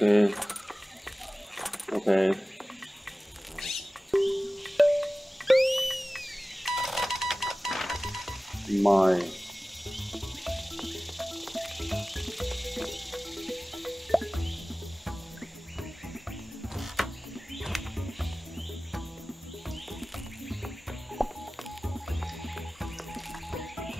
Okay. Okay. My.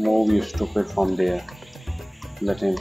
Move you stupid from there. Let him.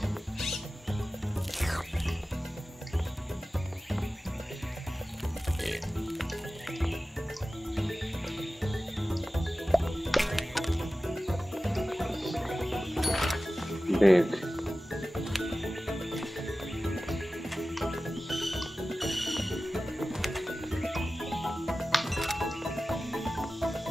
Big.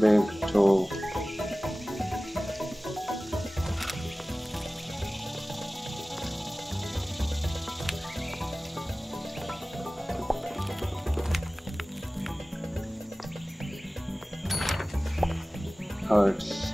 Big Hurts.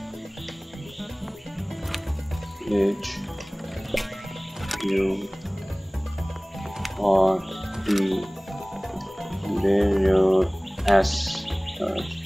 H U R T there your S hurts.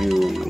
U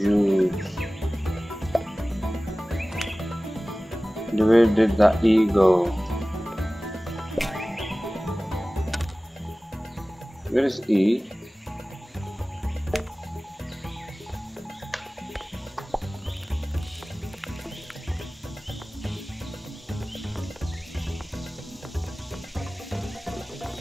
use. Where did the E go? Where is E?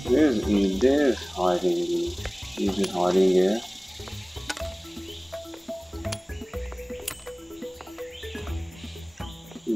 Where is E? There's hiding E. He's is hiding here.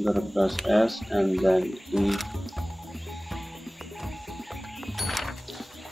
You gotta press S and then E.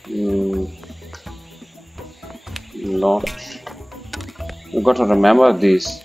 Mm. Launch. You gotta remember these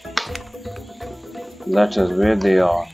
letters where they are.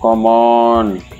Come on.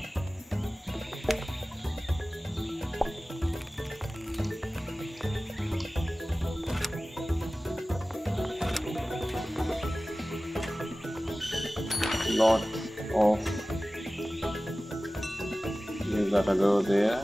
You gotta go there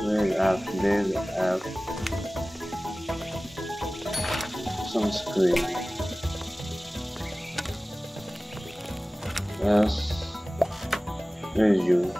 where's F there's F screen. yes. Where's you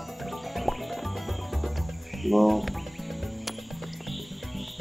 go.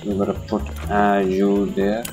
You gotta put a U there.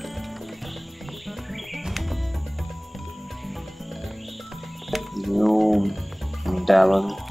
New Devon.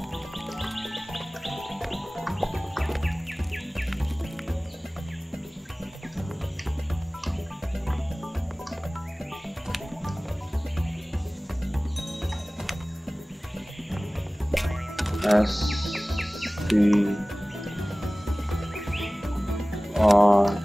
S C R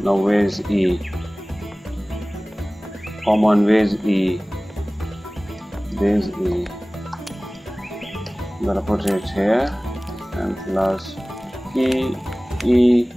now where's E? Common where's E? There's E. I'm gonna put it here and plus E E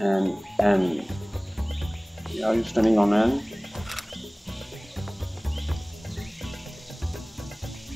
and N. Are you standing on N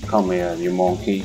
come here you monkey.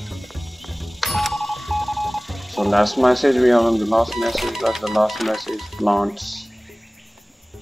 So last message we are on the last message that's the last message plants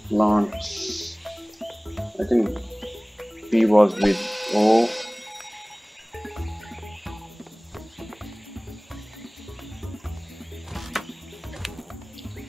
plants I think P was with O.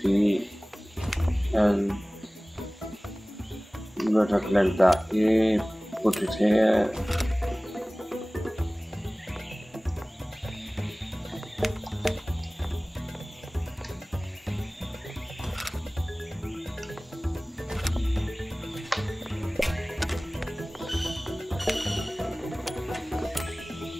P. L. You gotta select the A put it here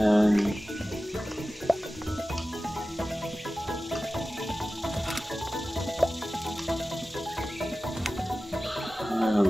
Um,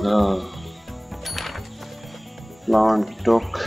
the plant took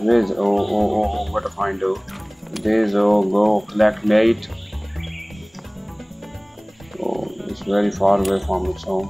this oh oh oh what a find do this oh go collect late oh it's very far away from its home.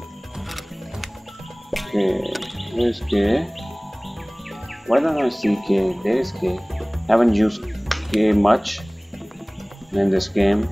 Okay this okay why don't I see K? There is K. Haven't used K much in this game.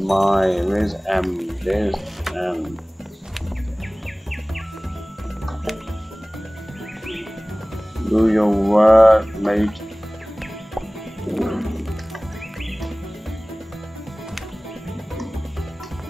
My where's M? There's M. Do your work, mate.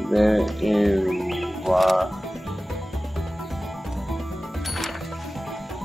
There is what?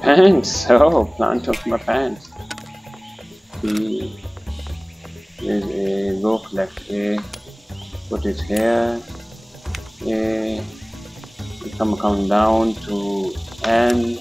Pants! Oh, plant of my pants. He is a go collect A, put it here. A, come come down to N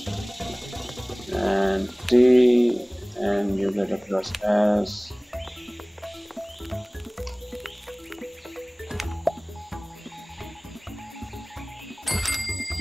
and T and you get a plus S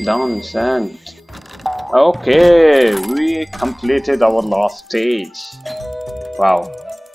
down sent okay we completed our last stage. Wow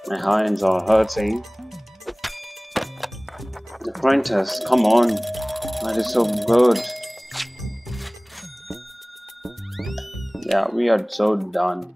my hands are hurting. The apprentice come on. That is so good. Yeah, we are so done.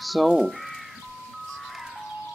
So,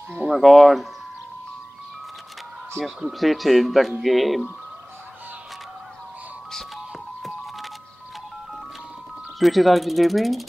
oh my god, we have completed the game. Sweetie, are leaving?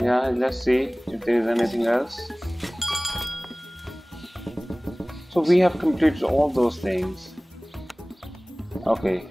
Yeah, let's see if there is anything else. So we have completed all those things. Okay,